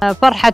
فرحة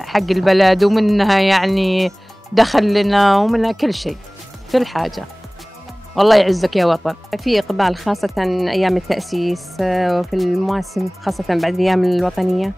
حق البلد ومنها يعني دخل لنا ومنها كل شيء كل حاجة. والله يعزك يا وطن. في إقبال خاصة أيام التأسيس آه، وفي المواسم خاصة بعد الأيام الوطنية.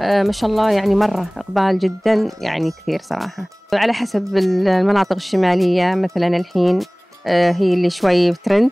آه، ما شاء الله يعني مرة إقبال جدا يعني كثير صراحة. على حسب المناطق الشمالية مثلا الحين آه، هي اللي شوي ترند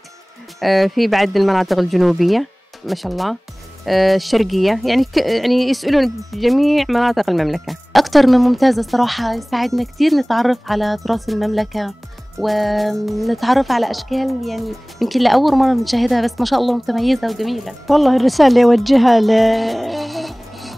في بعد المناطق الجنوبية ما شاء الله. آه، الشرقية. يعني ك- يعني يسألون بجميع مناطق المملكة. أكتر من ممتازة صراحة يساعدنا كتير نتعرف على تراث المملكة ونتعرف على أشكال يعني يمكن لأول مرة بنشاهدها بس ما شاء الله متميزة وجميلة. والله الرسالة اللي أوجهها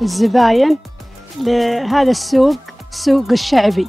للزباين لهذا السوق السوق الشعبي.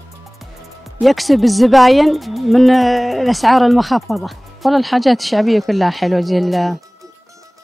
يكسب الزباين من الأسعار المخفضة. والله الحاجات الشعبية كلها حلوة زي ال-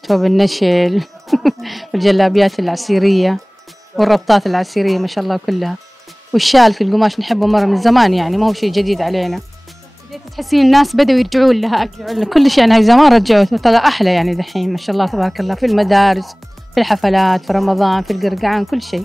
ثوب النشل والجلابيات العسيرية والربطات العسيرية ما شاء الله كلها. والشال في القماش نحبه مرة من زمان يعني ما هو شيء جديد علينا. تحسين الناس بدأوا يرجعون لها أكثر كل شيء يعني زمان رجعوا طلع أحلى يعني دحين ما شاء الله تبارك الله. في المدارس في الحفلات في رمضان في القرقعان كل شيء.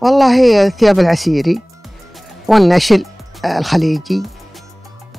والله الثياب العسيري والنشل آه، الخليجي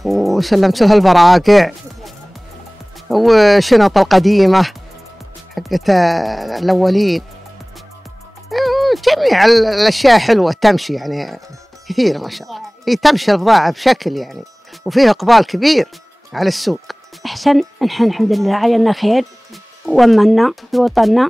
وسلمت لها البراقع وشنط القديمة. حقت الأولين. آه، جميع ال- الأشياء حلوة تمشي يعني كثير ما شاء الله. هي تمشي البضاعة بشكل يعني وفيها إقبال كبير على السوق. أحسن نحن الحمد لله عينا خير وأمنا في وطننا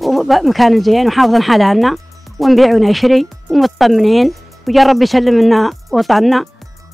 ومكان زين وحافظين حالنا ونبيع ونشري ومطمنين ويا رب يسلم لنا وطننا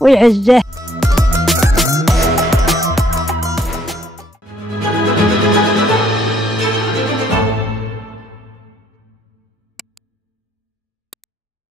ويعزه.